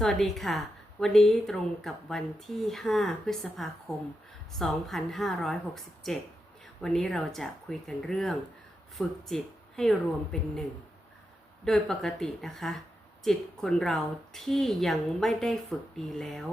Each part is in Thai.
สวัสดีค่ะ วันนี้ตรงกับวันที่ 5 พฤษภาคม 2567 วันนี้เราจะคุยกันเรื่อง ฝึกจิตให้รวมเป็นหนึ่ง โดยปกตินะคะ จิตคนเราที่ยังไม่ได้ฝึกดีแล้ว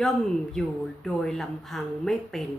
ย่อมอยู่โดยลำพังไม่เป็น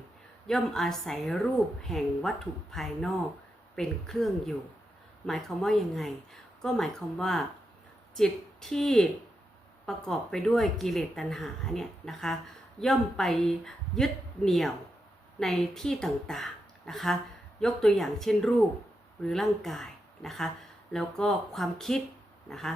ย่อมอาศัยรูปแห่งวัตถุภายนอกเป็นเครื่องอยู่ หมายความว่ายังไง ก็หมายความว่า จิตที่ ประกอบไปด้วยกิเลสตัณหาเนี่ยนะคะย่อมไปยึดเหนี่ยวในที่ต่างๆนะคะ ยกตัวอย่างเช่นรูปหรือร่างกายนะคะ แล้วก็ความคิดนะคะ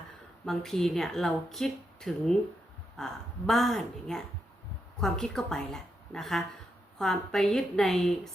บางทีเนี่ยเราคิดถึงบ้านอย่างเงี้ยความคิดก็ไปแหละนะคะ ความไปยึดใน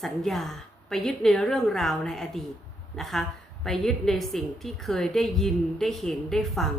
สัญญา ไปยึดในเรื่องราวในอดีตนะคะ ไปยึดในสิ่งที่เคยได้ยินได้เห็นได้ฟัง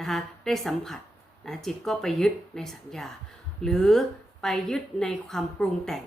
นะคะ ได้สัมผัส นะจิตก็ไปยึดในสัญญา หรือไปยึดในความปรุงแต่ง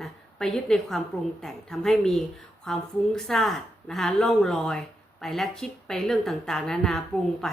นะไปยึดในความปรุงแต่งทำให้มีความฟุ้งซ่านนะคะล่องลอยไปและคิดไปเรื่องต่างๆ นานาปรุงไป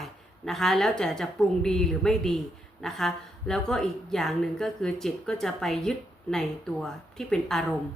นะคะ แล้วจะจะปรุงดีหรือไม่ดีนะคะ แล้วก็อีกอย่างหนึ่งก็คือจิตก็จะไปยึดในตัวที่เป็นอารมณ์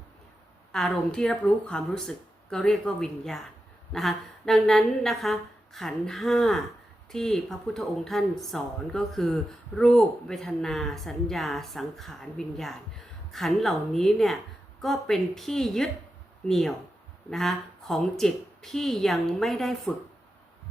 อารมณ์ที่รับรู้ความรู้สึกก็เรียกว่าวิญญาณนะคะดังนั้นนะคะขันห้า ที่พระพุทธองค์ท่านสอนก็คือ รูปเวทนาสัญญาสังขารวิญญาณ ขันเหล่านี้เนี่ยก็เป็นที่ยึดเหนี่ยวนะคะของจิตที่ยังไม่ได้ฝึก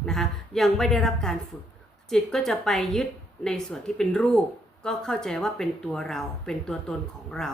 นะคะยังไม่ได้รับการฝึก จิตก็จะไปยึดในส่วนที่เป็นรูป ก็เข้าใจว่าเป็นตัวเรา เป็นตัวตนของเรา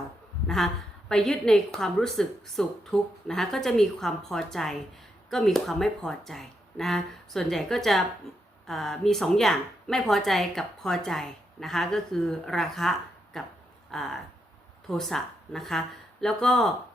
นะคะไปยึดในความรู้สึกสุขทุกข์นะคะก็จะมีความพอใจ ก็มีความไม่พอใจนะคะส่วนใหญ่ก็จะ มีสองอย่างไม่พอใจกับพอใจนะคะก็คือราคะกับโทสะนะคะแล้วก็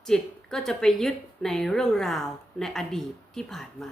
จิตก็จะไปยึดในเรื่องราวในอดีตที่ผ่านมา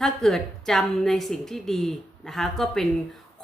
ถ้าเกิดจำในสิ่งที่ดีนะคะก็เป็น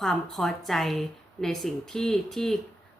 ความพอใจในสิ่งที่ที่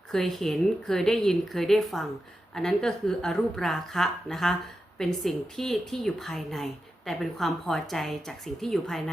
เคยเห็นเคยได้ยินเคยได้ฟัง อันนั้นก็คืออรูปราคะนะคะเป็นสิ่งที่ที่อยู่ภายใน แต่เป็นความพอใจจากสิ่งที่อยู่ภายใน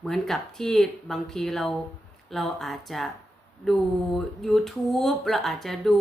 เหมือนกับที่บางทีเราเราอาจจะดู YouTube เราอาจจะดู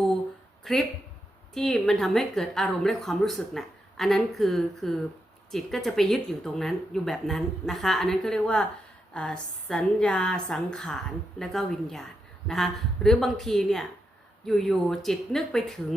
คลิปที่มันทำให้เกิดอารมณ์และความรู้สึกนะ่ะอันนั้นคือคือจิตก็จะไปยึดอยู่ตรงนั้นอยู่แบบนั้นนะคะ อันนั้นก็เรียกว่าสัญญาสังขารและก็วิญญาณนะคะหรือบางทีเนี่ยอยู่ๆจิตนึกไปถึง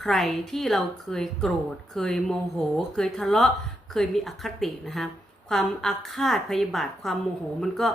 ใครที่เราเคยโกรธ เคยโมโห เคยทะเลาะ เคยมีอคตินะคะความอาฆาตพยาบาทความโมโหมันก็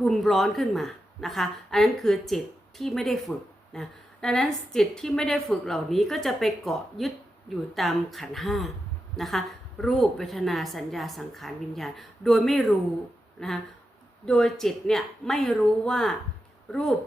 รุมร้อนขึ้นมานะคะอันนั้นคือจิตที่ไม่ได้ฝึกนะดังนั้นจิตที่ไม่ได้ฝึกเหล่านี้ก็จะไปเกาะยึดอยู่ตามขันห้านะคะรูปเวทนาสัญญาสังขารวิญญาณ โดยไม่รู้นะคะโดยจิตเนี่ยไม่รู้ว่ารูป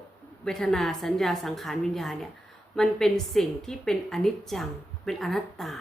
เวทนาสัญญาสังขารวิญญาณเนี่ยมันเป็นสิ่งที่เป็นอนิจจังเป็นอนัตตา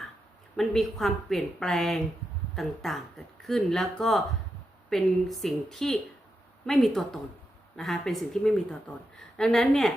มันมีความเปลี่ยนแปลงต่างๆ เกิดขึ้น แล้วก็เป็นสิ่งที่ไม่มีตัวตนนะคะเป็นสิ่งที่ไม่มีตัวตน ดังนั้นเนี่ย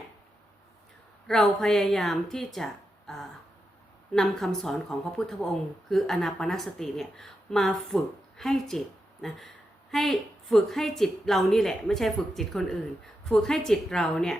เราพยายามที่จะนำคำสอนของพระพุทธองค์ คืออนาปนาสติเนี่ยมาฝึกให้จิตนะให้ฝึกให้จิตเรานี่แหละ ไม่ใช่ฝึกจิตคนอื่น ฝึกให้จิตเราเนี่ย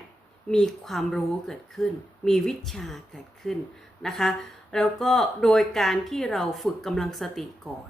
มีความรู้เกิดขึ้น มีวิชาเกิดขึ้นนะคะ แล้วก็โดยการที่เราฝึกกำลังสติก่อน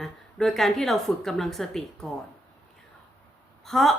นะโดยการที่เราฝึกกำลังสติก่อน เพราะ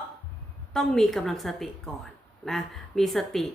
ต้องมีกำลังสติก่อนนะมีสติ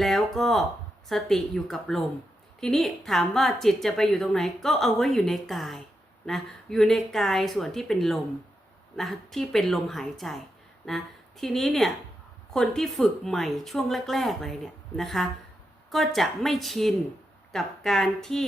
แล้วก็สติอยู่กับลม ทีนี้ถามว่าจิตจะไปอยู่ตรงไหนก็เอาไว้อยู่ในกายนะอยู่ในกายส่วนที่เป็นลมนะที่เป็นลมหายใจนะทีนี้เนี่ยคนที่ฝึกใหม่ช่วงแรกๆเลยเนี่ยนะคะก็จะไม่ชิน กับการที่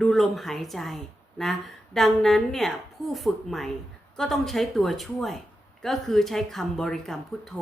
ดูลมหายใจนะดังนั้นเนี่ยผู้ฝึกใหม่ก็ต้องใช้ตัวช่วย ก็คือใช้คำบริกรรมพุทโธ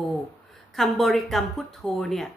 คำบริกรรมพุทโธเนี่ย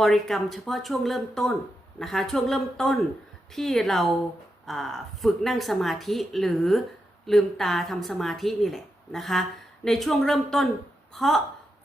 บริกรรมเฉพาะช่วงเริ่มต้นนะคะช่วงเริ่มต้นที่เราฝึกนั่งสมาธิหรือลืมตาทำสมาธินี่แหละนะคะในช่วงเริ่มต้น เพราะ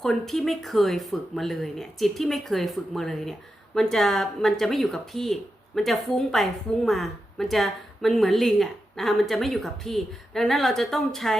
คนที่ไม่เคยฝึกมาเลยเนี่ยจิตที่ไม่เคยฝึกมาเลยเนี่ย มันจะมันจะไม่อยู่กับที่ มันจะฟุ้งไปฟุ้งมา มันจะมันเหมือนลิงอะนะคะมันจะไม่อยู่กับที่ ดังนั้นเราจะต้องใช้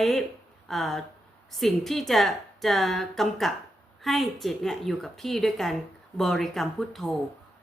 สิ่งที่จะจะกำกับให้จิตเนี่ยอยู่กับที่ด้วยการบริกรรมพุทโธ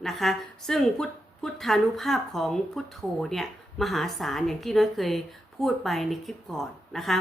นะคะ ซึ่งพุทพุทธานุภาพของพุทโธเนี่ยมหาศาลอย่างที่น้อยเคยพูดไปในคลิปก่อนนะคะ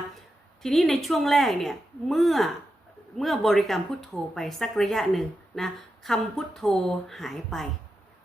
ทีนี้ในช่วงแรกเนี่ยเมื่อเมื่อบริกรรมพุทโธไปสักระยะหนึ่ง นะคำพุทโธหายไป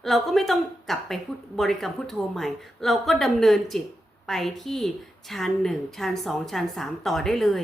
เราก็ไม่ต้องกลับไปพุทบริกรรมพุทโธใหม่ เราก็ดำเนินจิตไปที่ฌานหนึ่งฌานสองฌานสามต่อได้เลย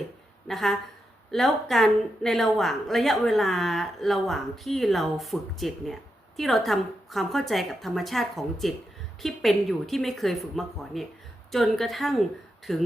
นะคะ แล้วการในระหว่างระยะเวลาระหว่างที่เราฝึกจิตเนี่ยที่เราทำความเข้าใจกับธรรมชาติของจิตที่เป็นอยู่ที่ไม่เคยฝึกมาก่อนเนี่ยจนกระทั่งถึง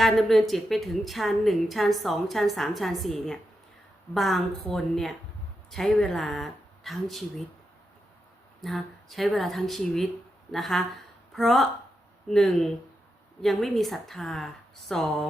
การดำเนินจิตไปถึงฌานหนึ่งฌานสองฌานสามฌานสี่เนี่ยบางคนเนี่ย ใช้เวลาทั้งชีวิตนะใช้เวลาทั้งชีวิตนะคะ เพราะหนึ่งยังไม่มีศรัทธาสอง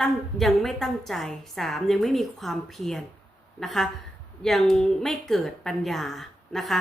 ตั้งยังไม่ตั้งใจสามยังไม่มีความเพียรนะคะ ยังไม่เกิดปัญญานะคะ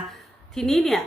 ทีนี้เนี่ย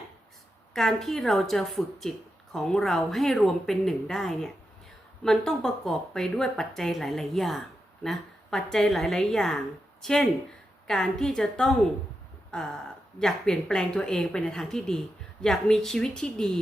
การที่เราจะฝึกจิตของเราให้รวมเป็นหนึ่งได้เนี่ยมันต้องประกอบไปด้วยปัจจัยหลาย ๆ อย่างนะปัจจัยหลาย ๆ อย่าง เช่น การที่จะต้องอออยากเปลี่ยนแปลงตัวเองไปในทางที่ดี อยากมีชีวิตที่ดี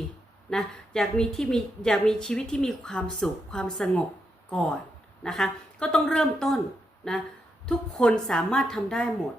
นะอยากมีที่มีอยากมีชีวิตที่มีความสุขความสงบก่อนนะคะก็ต้องเริ่มต้นนะทุกคนสามารถทำได้หมด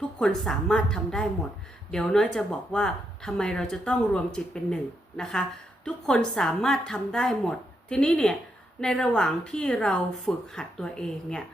ทุกคนสามารถทำได้หมด เดี๋ยวน้อยจะบอกว่าทำไมเราจะต้องรวมจิตเป็นหนึ่งนะคะทุกคนสามารถทำได้หมด ทีนี้เนี่ยในระหว่างที่เราฝึกหัดตัวเองเนี่ย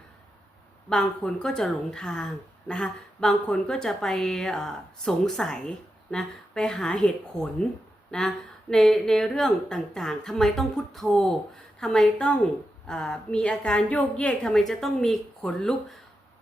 บางคนก็จะหลงทาง นะคะบางคนก็จะไปสงสัยนะไปหาเหตุผลนะในในเรื่องต่างๆทำไมต้องพุทโธทำไมต้องอมีอาการโยกเยกทำไมจะต้องมีขนลุก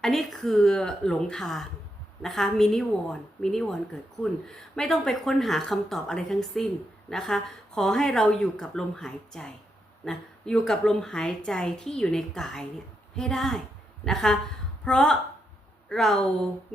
อันนี้คือหลงทางนะคะมินิวอนมินิวอนเกิดขึ้น ไม่ต้องไปค้นหาคำตอบอะไรทั้งสิ้นนะคะ ขอให้เราอยู่กับลมหายใจนะอยู่กับลมหายใจที่อยู่ในกายเนี่ยให้ได้นะคะ เพราะ เรา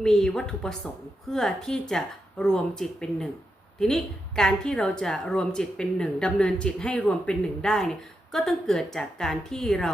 มีวัตถุประสงค์เพื่อที่จะรวมจิตเป็นหนึ่ง ทีนี้การที่เราจะรวมจิตเป็นหนึ่งดำเนินจิตให้รวมเป็นหนึ่งได้เนี่ยก็ต้องเกิดจากการที่เรา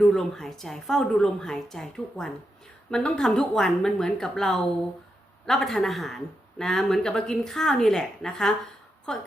ดูลมหายใจ เฝ้าดูลมหายใจทุกวัน มันต้องทำทุกวันมันเหมือนกับเรารับประทานอาหารนะเหมือนกับเรากินข้าวนี่แหละนะคะ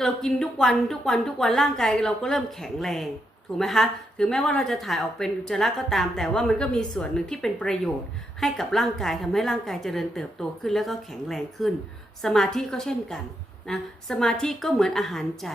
เรากินทุกวันทุกวันทุกวันร่างกายเราก็เริ่มแข็งแรง ถูกไหมคะ ถึงแม้ว่าเราจะถ่ายออกเป็นอุจจาระก็ตาม แต่ว่ามันก็มีส่วนหนึ่งที่เป็นประโยชน์ ให้กับร่างกายทำให้ร่างกายเจริญเติบโตขึ้นแล้วก็แข็งแรงขึ้น สมาธิก็เช่นกันนะสมาธิก็เหมือนอาหารใจ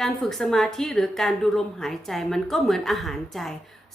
การฝึกสมาธิหรือการดูลมหายใจมันก็เหมือนอาหารใจ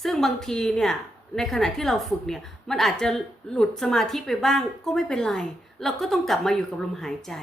ซึ่งบางทีเนี่ยในขณะที่เราฝึกเนี่ยมันอาจจะหลุดสมาธิไปบ้างก็ไม่เป็นไร เราก็ต้องกลับมาอยู่กับลมหายใจ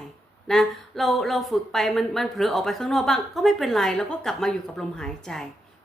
นะเราเราฝึกไปมันมันเผลอออกไปข้างนอกบ้าง ก็ไม่เป็นไรเราก็กลับมาอยู่กับลมหายใจ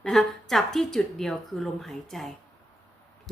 นะคะจับที่จุดเดียวคือลมหายใจ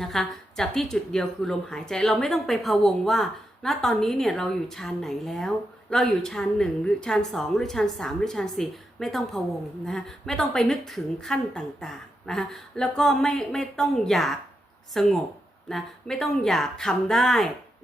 นะคะจับที่จุดเดียวคือลมหายใจเราไม่ต้องไปพะวงว่าณตอนนี้เนี่ยเราอยู่ชั้นไหนแล้ว เราอยู่ชั้นหนึ่งหรือชั้นสองหรือชั้นสามหรือชั้นสี่ไม่ต้องพะวงนะคะไม่ต้องไปนึกถึงขั้นต่างๆนะคะแล้วก็ไม่ไม่ต้องอยากสงบนะไม่ต้องอยากทำได้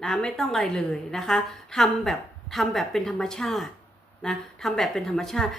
นะไม่ต้องอะไรเลยนะคะทำแบบทำแบบเป็นธรรมชาตินะทำแบบเป็นธรรมชาติ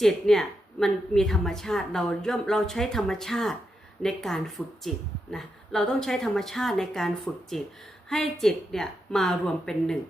จิตเนี่ย มันมีธรรมชาติเราย่อมเราใช้ธรรมชาติในการฝึกจิตนะเราต้องใช้ธรรมชาติในการฝึกจิต ให้จิตเนี่ยมารวมเป็นหนึ่ง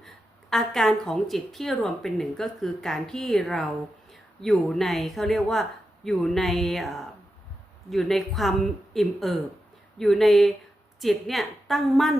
อาการของจิตที่รวมเป็นหนึ่งก็คือการที่เราอยู่ในเขาเรียกว่าอยู่ในอยู่ในความอิ่มเอิบ อยู่ในจิตเนี่ยตั้งมั่น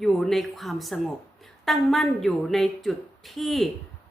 อยู่ในความสงบ ตั้งมั่นอยู่ในจุดที่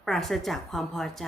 ปราศจากความพอใจ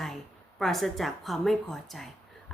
ปราศจากความไม่พอใจ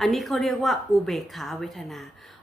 อันนี้เขาเรียกว่าอุเบกขาเวทนา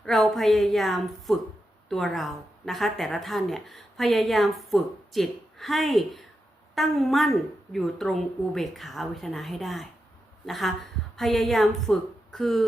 เราพยายามฝึกตัวเรานะคะ แต่ละท่านเนี่ยพยายามฝึกจิตให้ตั้งมั่นอยู่ตรงอุเบกขาเวทนาให้ได้นะคะ พยายามฝึกคือ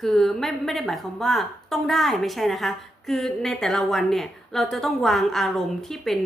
คือไม่ไม่ได้หมายความว่าต้องได้ไม่ใช่นะคะ คือในแต่ละวันเนี่ยเราจะต้องวางอารมณ์ที่เป็น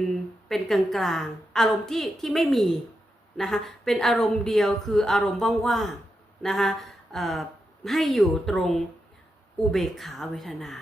เป็นกลางๆ อารมณ์ที่ที่ไม่มีนะคะเป็นอารมณ์เดียวคืออารมณ์ว่างๆนะคะเอ่อ ให้อยู่ตรงอุเบกขาเวทนา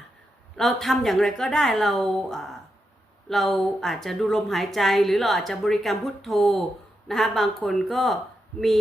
เราทำอย่างไรก็ได้เราเราอาจจะดูลมหายใจหรือเราอาจจะบริกรรมพุทโธนะคะบางคนก็มี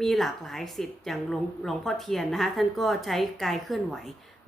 มีหลากหลายสิทธิ์อย่างหลวงหลวงพ่อเทียนนะคะท่านก็ใช้กายเคลื่อนไหว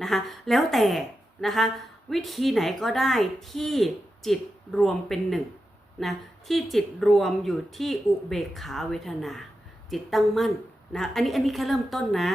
นะคะแล้วแต่นะคะวิธีไหนก็ได้ที่จิตรวมเป็นหนึ่งนะที่จิตรวมอยู่ที่อุเบกขาเวทนา จิตตั้งมั่นนะอันนี้อันนี้แค่เริ่มต้นนะ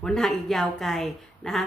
หนทางอีกยาวไกลนะคะ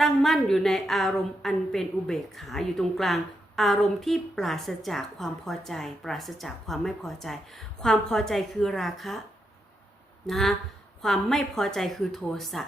ตั้งมั่นอยู่ในอารมณ์อันเป็นอุเบกขาอยู่ตรงกลาง อารมณ์ที่ปราศจากความพอใจ ปราศจากความไม่พอใจ ความพอใจคือราคะนะคะความไม่พอใจคือโทสะ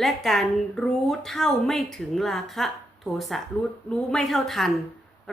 และการรู้เท่าไม่ถึงราคะโทสะรู้รู้ไม่เท่าทัน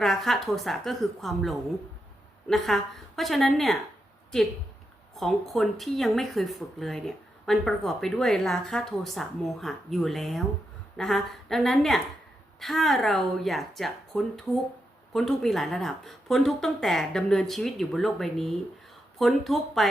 ราคะโทสะก็คือความหลงนะคะ เพราะฉะนั้นเนี่ยจิตของคนที่ยังไม่เคยฝึกเลยเนี่ย มันประกอบไปด้วยราคะโทสะโมหะอยู่แล้วนะคะดังนั้นเนี่ยถ้าเราอยากจะพ้นทุกข์พ้นทุกข์มีหลายระดับ พ้นทุกข์ตั้งแต่ดำเนินชีวิตอยู่บนโลกใบนี้ พ้นทุกข์ไป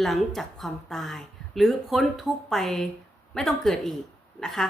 หลังจากความตาย หรือพ้นทุกข์ไปไม่ต้องเกิดอีกนะคะ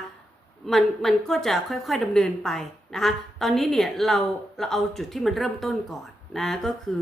มันมันก็จะค่อยๆดำเนินไปนะคะตอนนี้เนี่ยเราเราเอาจุดที่มันเริ่มต้นก่อนนะก็คือ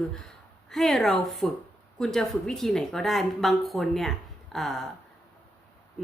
ให้เราฝึกคุณจะฝึกวิธีไหนก็ได้บางคนเนี่ยอ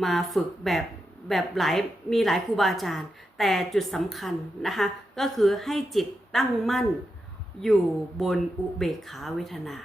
มาฝึกแบบแบบหลายมีหลายครูบาอาจารย์ แต่จุดสำคัญนะคะก็คือให้จิตตั้งมั่นอยู่บนอุเบกขาเวทนา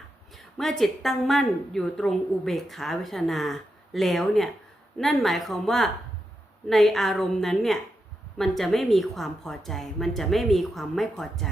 เมื่อจิตตั้งมั่นอยู่ตรงอุเบกขาเวทนา แล้วเนี่ยนั่นหมายความว่าในอารมณ์นั้นเนี่ยมันจะไม่มีความพอใจ มันจะไม่มีความไม่พอใจ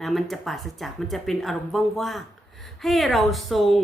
นะมันจะปราศจากมันจะเป็นอารมณ์ว่างๆให้เราทรง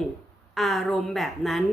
อารมณ์แบบนั้น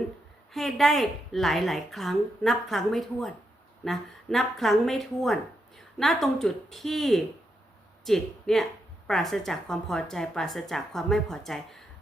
ให้ได้หลายๆ ครั้ง นับครั้งไม่ถ้วนนะนับครั้งไม่ถ้วนณตรงจุดที่จิตเนี่ยปราศจากความพอใจ ปราศจากความไม่พอใจ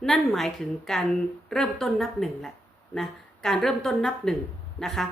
นั่นหมายถึงการเริ่มต้นนับหนึ่งแหละนะการเริ่มต้นนับหนึ่งนะคะ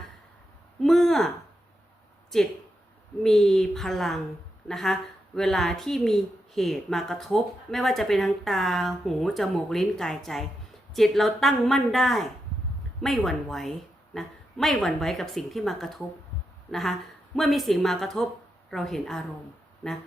เมื่อจิตมีพลังนะคะเวลาที่มีเหตุมากระทบ ไม่ว่าจะเป็นทางตาหูจมูกลิ้นกายใจ จิตเราตั้งมั่นได้ ไม่หวั่นไหวนะไม่หวั่นไหวกับสิ่งที่มากระทบนะคะเมื่อมีสิ่งมากระทบเราเห็นอารมณ์นะ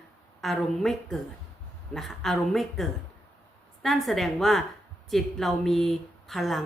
อารมณ์ไม่เกิดนะคะอารมณ์ไม่เกิด นั่นแสดงว่าจิตเรามีพลัง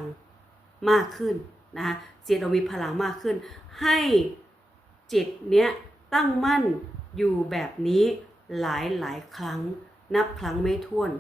มากขึ้นนะคะจิตเรามีพลังมากขึ้น ให้จิตเนี้ยตั้งมั่นอยู่แบบนี้หลายหลายครั้ง นับครั้งไม่ถ้วน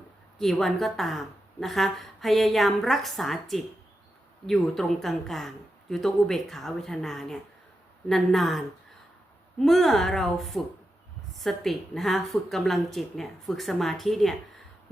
กี่วันก็ตามนะคะพยายามรักษาจิต อยู่ตรงกลางๆ อยู่ตรงอุเบกขาเวทนาเนี่ยนานๆ เมื่อเราฝึกสตินะคะฝึกกำลังจิตเนี่ยฝึกสมาธิเนี่ย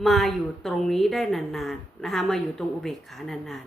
มาอยู่ตรงนี้ได้นานๆนะคะมาอยู่ตรงอุเบกขานาน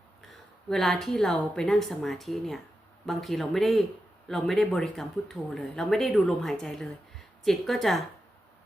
ๆ เวลาที่เราไปนั่งสมาธิเนี่ยบางทีเราไม่ได้เราไม่ได้บริกรรมพุทโธเลย เราไม่ได้ดูลมหายใจเลย จิตก็จะ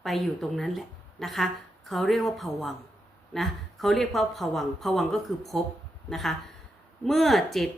ไปอยู่ตรงนั้นแหละนะคะเขาเรียกว่าผวังนะเขาเรียกว่าผวังผวังก็คือภพ นะคะ เมื่อจิต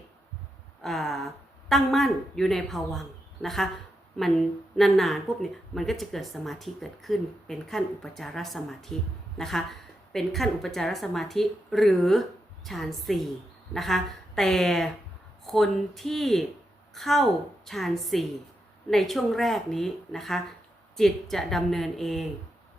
ตั้งมั่นอยู่ในภวังนะคะ มันนานๆปุ๊บเนี่ยมันก็จะเกิดสมาธิเกิดขึ้น เป็นขั้นอุปจารสมาธินะคะ เป็นขั้นอุปจารสมาธิหรือฌานสี่นะคะ แต่คนที่เข้าฌานสี่ในช่วงแรกนี้นะคะ จิตจะดำเนินเอง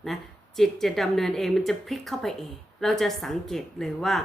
นะจิตจะดำเนินเองมันจะพลิกเข้าไปเอง เราจะสังเกตเลยว่า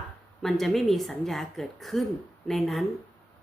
มันจะไม่มีสัญญาเกิดขึ้นในนั้น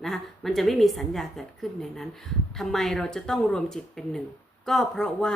นะคะมันจะไม่มีสัญญาเกิดขึ้นในนั้นทำไมเราจะต้องรวมจิตเป็นหนึ่ง ก็เพราะว่า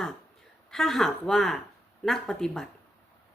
ถ้าหากว่านักปฏิบัติ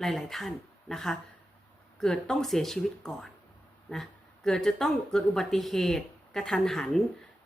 หลาย ๆ ท่านนะคะ เกิดต้องเสียชีวิตก่อนนะเกิดจะต้องเกิดอุบัติเหตุกระทันหัน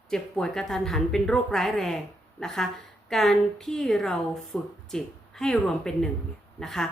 เจ็บป่วยกระทันหันเป็นโรคร้ายแรงนะคะ การที่เราฝึกจิตให้รวมเป็นหนึ่งเนี่ยนะคะ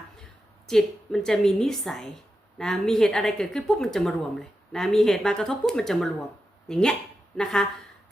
จิตมันจะมีนิสัย นะมีเหตุอะไรเกิดขึ้นปุ๊บมันจะมารวมเลยนะมีเหตุมากระทบปุ๊บมันจะมารวมอย่างเงี้ยนะคะ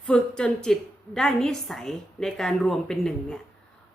ฝึกจนจิตได้นิสัยในการรวมเป็นหนึ่งเนี่ย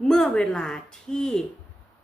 เมื่อเวลาที่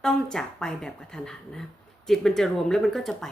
ต้องจากไปแบบกระทันหันนะจิตมันจะรวมแล้วมันก็จะไป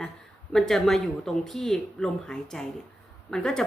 นะมันจะมาอยู่ตรงที่ลมหายใจเนี่ยมันก็จะ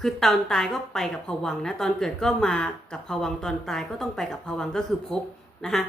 คือตอนตายก็ไปกับภวังนะตอนเกิดก็มากับภวังตอนตายก็ต้องไปกับภวังก็คือภพนะคะ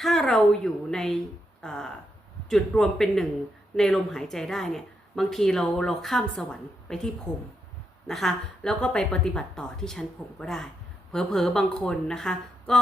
ถ้าเราอยู่ในจุดรวมเป็นหนึ่ง ในลมหายใจได้เนี่ยบางทีเราเราข้ามสวรรค์ไปที่พรมนะคะแล้วก็ไปปฏิบัติต่อที่ชั้นพรมก็ได้ เผลอๆบางคนนะคะก็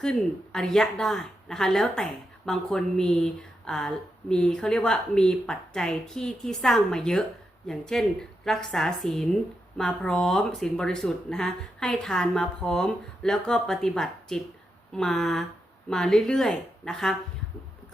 ขึ้นอริยะได้นะคะแล้วแต่บางคนมีอ่ามีเขาเรียกว่ามีปัจจัยที่ที่สร้างมาเยอะ อย่างเช่น รักษาศีลมาพร้อมศีลบริสุทธิ์นะคะให้ทานมาพร้อมแล้วก็ปฏิบัติจิตมามาเรื่อยๆนะคะ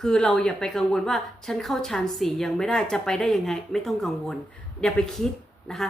คือเราอย่าไปกังวลว่าฉันเข้าฌานสี่ยังไม่ได้จะไปได้ยังไง ไม่ต้องกังวล อย่าไปคิดนะคะ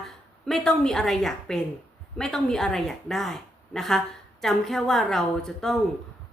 ไม่ต้องมีอะไรอยากเป็น ไม่ต้องมีอะไรอยากได้นะคะจำแค่ว่าเราจะต้อง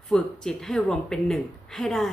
ฝึกจิตให้รวมเป็นหนึ่งให้ได้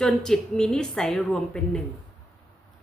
จนจิตมีนิสัยรวมเป็นหนึ่ง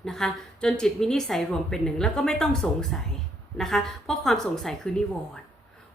นะคะจนจิตมีนิสัยรวมเป็นหนึ่งแล้วก็ไม่ต้องสงสัยนะคะเพราะความสงสัยคือนิวรณ์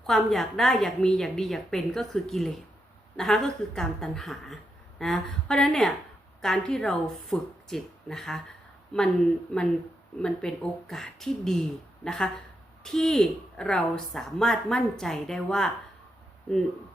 ความอยากได้อยากมีอยากดีอยากเป็นก็คือกิเลสนะคะก็คือการตัณหานะเพราะฉะนั้นเนี่ย การที่เราฝึกจิตนะคะมันมันมันเป็นโอกาสที่ดีนะคะที่เราสามารถมั่นใจได้ว่า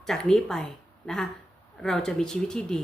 จากนี้ไปนะคะเราจะมีชีวิตที่ดี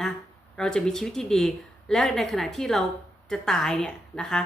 นะเราจะมีชีวิตที่ดี และในขณะที่เราจะตายเนี่ยนะคะ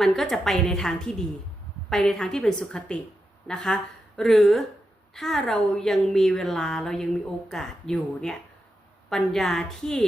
มันก็จะไปในทางที่ดี ไปในทางที่เป็นสุขตินะคะหรือถ้าเรายังมีเวลาเรายังมีโอกาสอยู่เนี่ยปัญญาที่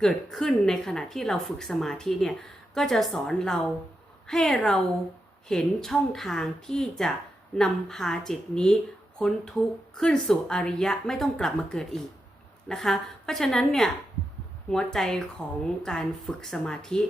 เกิดขึ้นในขณะที่เราฝึกสมาธิเนี่ยก็จะสอนเราให้เราเห็นช่องทางที่จะนำพาจิตนี้พ้นทุกข์ขึ้นสู่อริยะไม่ต้องกลับมาเกิดอีกนะคะ เพราะฉะนั้นเนี่ยหัวใจของการฝึกสมาธิ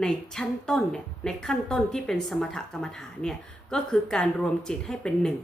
ในชั้นต้นเนี่ยในขั้นต้นที่เป็นสมถกรรมฐานเนี่ยก็คือการรวมจิตให้เป็นหนึ่ง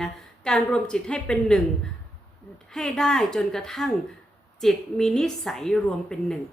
นะการรวมจิตให้เป็นหนึ่งให้ได้จนกระทั่ง จิตมีนิสัยรวมเป็นหนึ่ง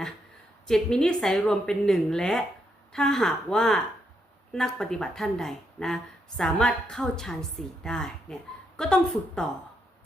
นะจิตมีนิสัยรวมเป็นหนึ่งและถ้าหากว่านักปฏิบัติท่านใดนะสามารถเข้าฌานสี่ได้เนี่ยก็ต้องฝึกต่อ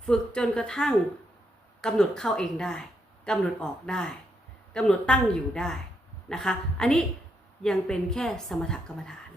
ฝึกจนกระทั่งกำหนดเข้าเองได้กำหนดออกได้กำหนดตั้งอยู่ได้นะคะอันนี้ยังเป็นแค่สมถกรรมฐาน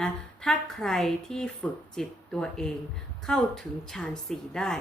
นะถ้าใครที่ฝึกจิตตัวเองเข้าถึงฌานสี่ได้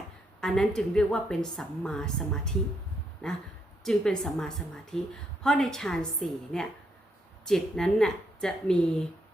อันนั้นจึงเรียกว่าเป็นสัมมาสมาธินะจึงเป็นสัมมาสมาธิ เพราะในฌานสี่เนี่ยจิตนั้นน่ะจะมี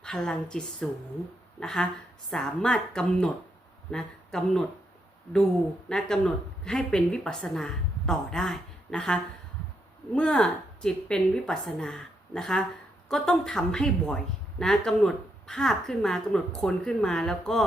พลังจิตสูงนะคะสามารถกำหนดนะกำหนดดูนะกำหนดให้เป็นวิปัสสนาต่อได้นะคะเมื่อจิตเป็นวิปัสสนานะคะก็ต้องทำให้บ่อยนะกำหนดภาพขึ้นมากำหนดคนขึ้นมาแล้วก็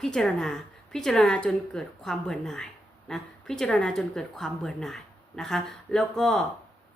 พิจารณา พิจารณาจนเกิดความเบื่อหน่ายนะพิจารณาจนเกิดความเบื่อหน่ายนะคะ แล้วก็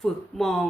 ฝึกมอง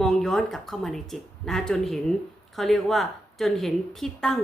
มองย้อนกลับเข้ามาในจิตนะะจนเห็นเขาเรียกว่าจนเห็นที่ตั้ง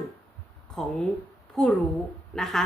ของผู้รู้นะคะ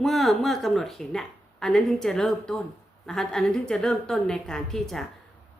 เมื่อเมื่อกำหนดเห็นเนี่ยอันนั้นถึงจะเริ่มต้นนะคะอันนั้นถึงจะเริ่มต้นในการที่จะ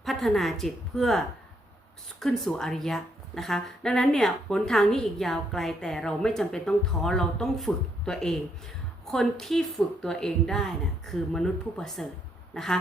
พัฒนาจิตเพื่อขึ้นสู่อริยะนะคะดังนั้นเนี่ยหนทางนี้อีกยาวไกลแต่เราไม่จำเป็นต้องท้อเราต้องฝึกตัวเอง คนที่ฝึกตัวเองได้นะ่ะคือมนุษย์ผู้ประเสริฐนะคะ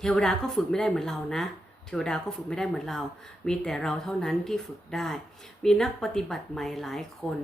เทวดาก็ฝึกไม่ได้เหมือนเรานะเทวดาก็ฝึกไม่ได้เหมือนเรา มีแต่เราเท่านั้นที่ฝึกได้ มีนักปฏิบัติใหม่หลายคน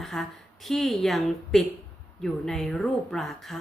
นะคะ ที่ยังติดอยู่ในรูปราคะ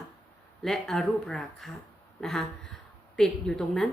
และอรูปราคะนะคะติดอยู่ตรงนั้น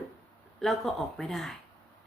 แล้วก็ออกไม่ได้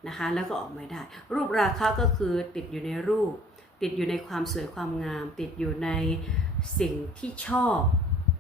นะคะแล้วก็ออกไม่ได้ รูปราคะก็คือติดอยู่ในรูป ติดอยู่ในความสวยความงาม ติดอยู่ในสิ่งที่ชอบ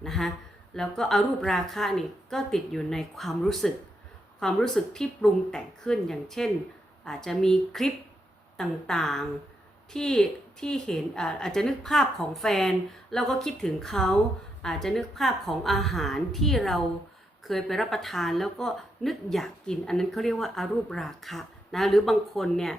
นะคะแล้วก็อรูปราคะนี่ก็ติดอยู่ในความรู้สึก ความรู้สึกที่ปรุงแต่งขึ้นอย่างเช่น อาจจะมีคลิปต่างๆที่ที่เห็นอาจจะนึกภาพของแฟนเราก็คิดถึงเขาอาจจะนึกภาพของอาหารที่เราเคยไปรับประทานแล้วก็นึกอยากกิน อันนั้นเขาเรียกว่าอารูปราคะนะหรือบางคนเนี่ย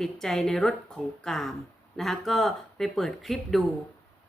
ติดใจในรสของกาม นะคะก็ไปเปิดคลิปดู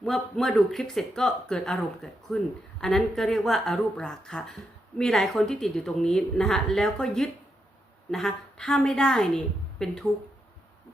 เมื่อเมื่อดูคลิปเสร็จก็เกิดอารมณ์เกิดขึ้น อันนั้นก็เรียกว่าอารูปราคะมีหลายคนที่ติดอยู่ตรงนี้นะคะแล้วก็ยึดนะคะถ้าไม่ได้นี่เป็นทุกข์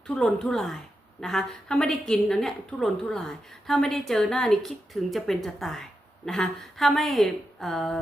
ทุรนทุรายนะคะถ้าไม่ได้กินอันเนี้ยทุรนทุราย ถ้าไม่ได้เจอหน้านี่คิดถึงจะเป็นจะตายนะคะถ้าไม่เอ่อ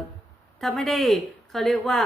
ถ้าไม่ได้เขาเรียกว่า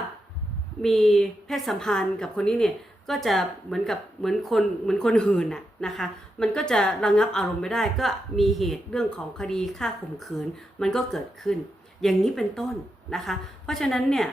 มีเพศสัมพันธ์กับคนนี้เนี่ย ก็จะเหมือนกับเหมือนคนเหมือนคนหื่นน่ะนะคะ มันก็จะระงับอารมณ์ไม่ได้ ก็มีเหตุเรื่องของคดีฆ่าข่มขืน มันก็เกิดขึ้น อย่างนี้เป็นต้นนะคะ เพราะฉะนั้นเนี่ย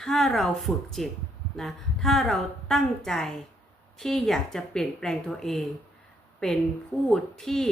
ถ้าเราฝึกจิตนะถ้าเราตั้งใจที่อยากจะเปลี่ยนแปลงตัวเอง เป็นผู้ที่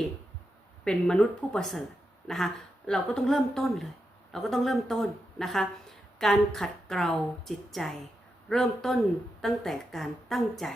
เป็นมนุษย์ผู้ประเสริฐนะคะเราก็ต้องเริ่มต้นเลย เราก็ต้องเริ่มต้นนะคะ การขัดเกลาจิตใจ เริ่มต้นตั้งแต่การตั้งใจ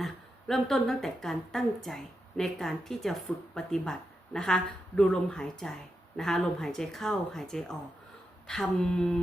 นะเริ่มต้นตั้งแต่การตั้งใจในการที่จะฝึกปฏิบัตินะคะ ดูลมหายใจนะคะลมหายใจเข้าหายใจออกท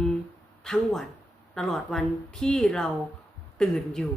ำทั้งวันตลอดวันที่เราตื่นอยู่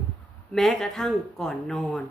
แม้กระทั่งก่อนนอน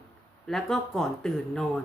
แล้วก็ก่อนตื่นนอน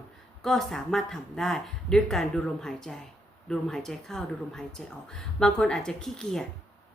ก็สามารถทำได้ด้วยการดูลมหายใจ ดูลมหายใจเข้าดูลมหายใจออก บางคนอาจจะขี้เกียจ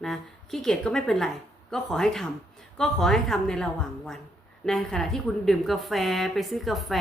นะขี้เกียจก็ไม่เป็นไร ก็ขอให้ทำก็ขอให้ทำในระหว่างวัน ในขณะที่คุณดื่มกาแฟไปซื้อกาแฟ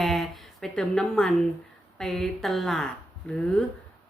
ไปเติมน้ำมัน ไปตลาดหรือ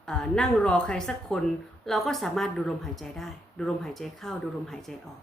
อนั่งรอใครสักคน เราก็สามารถดูลมหายใจได้ ดูลมหายใจเข้าดูลมหายใจออก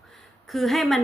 คือให้มัน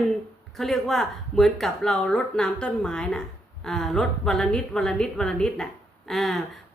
เขาเรียกว่าเหมือนกับเรารดน้ำต้นไม้น่ะอ่ารดวันละนิดวันละนิดวันละนิดน่ะอ่า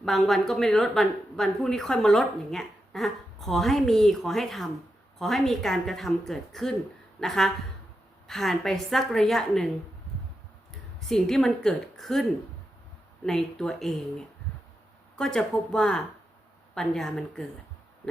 บางวันก็ไม่ได้รดวันวันพรุ่งนี้ค่อยมาลดอย่างเงี้ยนะคะขอให้มีขอให้ทำขอให้มีการกระทำเกิดขึ้น นะคะ ผ่านไปสักระยะหนึ่ง สิ่งที่มันเกิดขึ้นในตัวเองเนี่ยก็จะพบว่าปัญญามันเกิด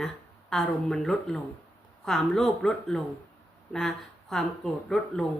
นะอารมณ์มันลดลง ความโลภลดลงนะความโกรธลดลง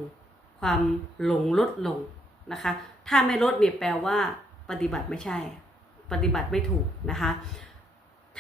ความหลงลดลงนะคะ ถ้าไม่ลดเนี่ยแปลว่าปฏิบัติไม่ใช่ ปฏิบัติไม่ถูกนะคะ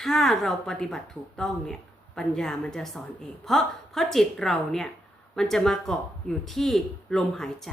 ถ้าเราปฏิบัติถูกต้องเนี่ยปัญญามันจะสอนเอง เพราะเพราะจิตเราเนี่ย มันจะมาเกาะอยู่ที่ลมหายใจ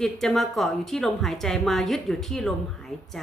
จิตจะมาเกาะอยู่ที่ลมหายใจมายึดอยู่ที่ลมหายใจ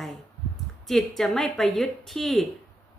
จิตจะไม่ไปยึดที่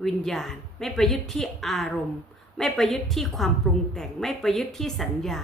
วิญญาณ ไม่ไปยึดที่อารมณ์ ไม่ไปยึดที่ความปรุงแต่ง ไม่ไปยึดที่สัญญา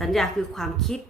สัญญาคือความคิด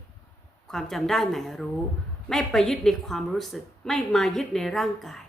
ความจำได้หมายรู้ ไม่ไปยึดในความรู้สึก ไม่มายึดในร่างกาย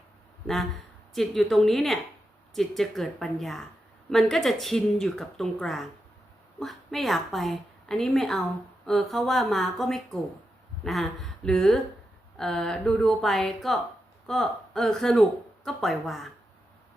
นะจิตอยู่ตรงนี้เนี่ยจิตจะเกิดปัญญา มันก็จะชินอยู่กับตรงกลาง ไม่อยากไป อันนี้ไม่เอาเออเขาว่ามาก็ไม่โกรธนะคะหรือเออดูดูๆไปก็ก็เออสนุกก็ปล่อยวาง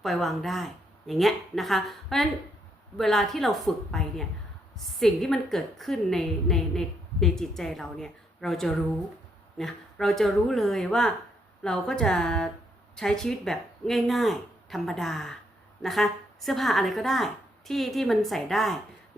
ปล่อยวางได้อย่างเงี้ยนะคะเพราะฉะนั้นเวลาที่เราฝึกไปเนี่ยสิ่งที่มันเกิดขึ้นในในในในจิตใจเราเนี่ยเราจะรู้นะเราจะรู้เลยว่าเราก็จะใช้ชีวิตแบบง่าย ๆ ธรรมดานะคะ เสื้อผ้าอะไรก็ได้ที่ที่มันใส่ได้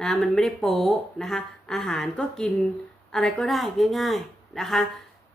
นะมันไม่ได้โป๊ะนะคะอาหารก็กินอะไรก็ได้ง่าย ๆนะคะ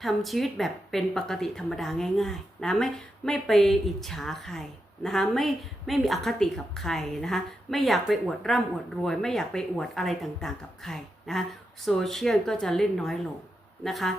ทำชีวิตแบบเป็นปกติธรรมดาง่ายๆนะไม่ไม่ไปอิจฉาใครนะคะไม่ไม่มีอคติกับใครนะคะไม่อยากไปอวดร่ำอวดรวย ไม่อยากไปอวดอะไรต่างๆกับใครนะคะโซเชียลก็จะเล่นน้อยลงนะคะ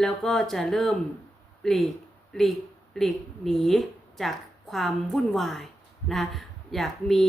แล้วก็จะเริ่มหลีกหลีกหลีกหนีจากความวุ่นวายนะะอยากมี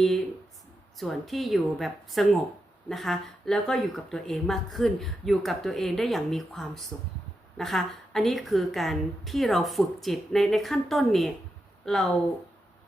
ส่วนที่อยู่แบบสงบนะคะ แล้วก็อยู่กับตัวเองมากขึ้น อยู่กับตัวเองได้อย่างมีความสุขนะคะ อันนี้คือการที่เราฝึกจิตในในขั้นต้นเนี่ยเรา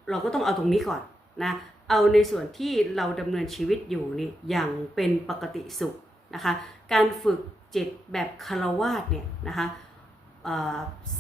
เราก็ต้องเอาตรงนี้ก่อนนะเอาในส่วนที่เราดำเนินชีวิตอยู่นี่อย่างเป็นปกติสุขนะคะ การฝึกจิตแบบคารวาสเนี่ยนะคะ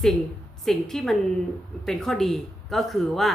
สิ่งสิ่งที่มันเป็นข้อดีก็คือว่า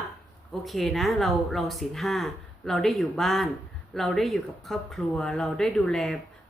โอเคนะเราเราศีลห้า เราได้อยู่บ้าน เราได้อยู่กับครอบครัว เราได้ดูแล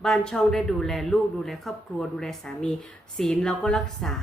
บ้านช่องได้ดูแลลูกดูแลครอบครัว ดูแลสามี ศีลเราก็รักษา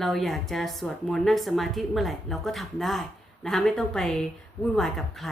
เราอยากจะสวดมนต์นั่งสมาธิเมื่อไหร่เราก็ทำได้นะคะไม่ต้องไปวุ่นวายกับใคร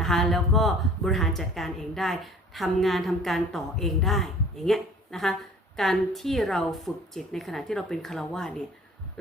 นะคะแล้วก็บริหารจัดการเองได้ทำงานทำการต่อเองได้อย่างเงี้ยนะคะการที่เราฝึกจิตในขณะที่เราเป็นคารวะเนี่ย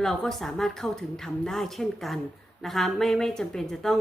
เราก็สามารถเข้าถึงทำได้เช่นกันนะคะไม่ไม่จำเป็นจะต้อง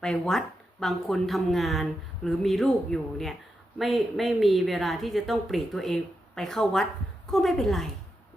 ไปวัด บางคนทำงานหรือมีลูกอยู่เนี่ยไม่ไม่มีเวลาที่จะต้องปลีกตัวเองไปเข้าวัดก็ไม่เป็นไร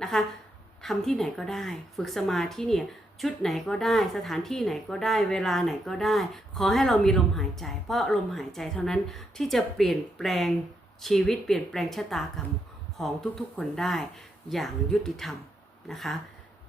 นะคะทำที่ไหนก็ได้ ฝึกสมาธิเนี่ยชุดไหนก็ได้ สถานที่ไหนก็ได้ เวลาไหนก็ได้ ขอให้เรามีลมหายใจ เพราะลมหายใจเท่านั้นที่จะเปลี่ยนแปลงชีวิตเปลี่ยนแปลงชะตากรรมของทุกๆคนได้อย่างยุติธรรมนะคะ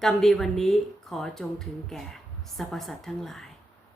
กรรมดีวันนี้ขอจงถึงแก่สรรพสัตว์ทั้งหลาย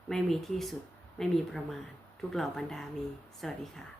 ไม่มีที่สุด ไม่มีประมาณทุกเหล่าบรรดามี สวัสดีค่ะ